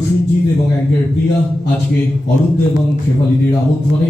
প্রসেনজিৎ এবং অ্যাঙ্কার প্রিয়া, আজকে অরুণ এবং শেফালিদের আমন্ত্রণে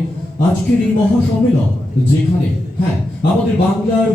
আজকের এই মহাসম্মেলন, যেখানে হ্যাঁ আমাদের বাংলার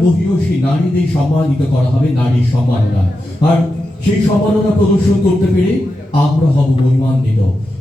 নারীদের সম্মানিত করা হবে, নারী সম্মাননা। আর সেই সম্মাননা প্রদর্শন করতে পেরে আমরা হব মহিমান্বিত।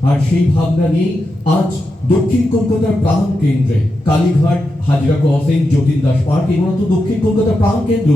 আর সেই ভাবনা নিয়ে আজ দক্ষিণ কলকাতার প্রাণ কেন্দ্রে কালীঘাট, হাজরা ক্রসিং, যতীন দাস পার্ক এবং তো দক্ষিণ কলকাতার প্রাণ কেন্দ্র,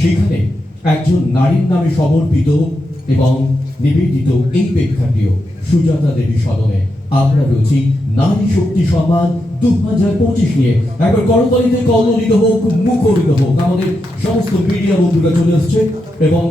সেখানে একজন নারীর নামে সমর্পিত এবং নিবেদিত এই প্রেক্ষাগৃহ সুজাতা দেবী সদনে আমরা রয়েছি নারী শক্তি সম্মান দু হাজার পঁচিশ নিয়ে। একবার করতালিতে কল্লিত হোক মুখরিত হোক, আমাদের সমস্ত মিডিয়া বন্ধুরা চলে আসছে এবং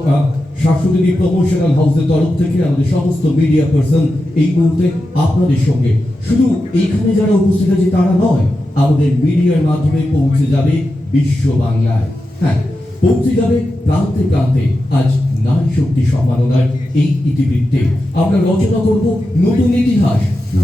শাশ্বতী প্রমোশনাল হাউসের তরফ থেকে আমাদের সমস্ত মিডিয়া পার্সন এই মুহূর্তে আপনাদের সঙ্গে। শুধু এইখানে যারা উপস্থিত আছে তারা নয়, আমাদের মিডিয়ার মাধ্যমে পৌঁছে যাবে বিশ্ব বাংলায়। হ্যাঁ পৌঁছে যাবে প্রান্তে প্রান্তে আজ নারী শক্তি সম্মাননার এই ইতিবৃত্তে আমরা রচনা করব নতুন ইতিহাস,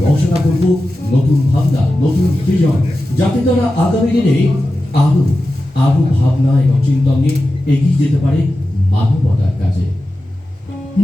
রচনা করব নতুন ভাবনা, নতুন সৃজন যাতে তারা আগামী দিনে আরও আরও ভাবনা এবং চিন্তন নিয়ে এগিয়ে যেতে পারে মানবতার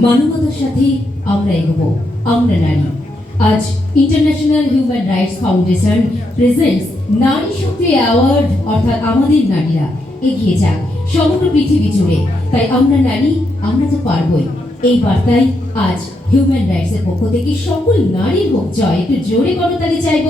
মানবতার সাথে আমরা এগোবো, আমরা নারী। আজ international human rights foundation presents Nari Shakti award অর্থাৎ আমাদের নারীরা। এগিয়ে যাক। সমগ্র পৃথিবী জুড়ে। তাই আমরা নারী, আমরা তো পারবই। এই বার্তায় আজ হিউম্যান রাইটস এর পক্ষ থেকে সকল নারীর হোক জয়। একটু জোরে করতালি চাইব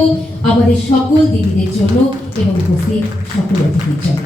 আমাদের সকল দিদিদের জন্য এবং উপস্থিত সকল অতিথির জন্য।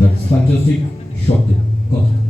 That's fantastic short শব্দ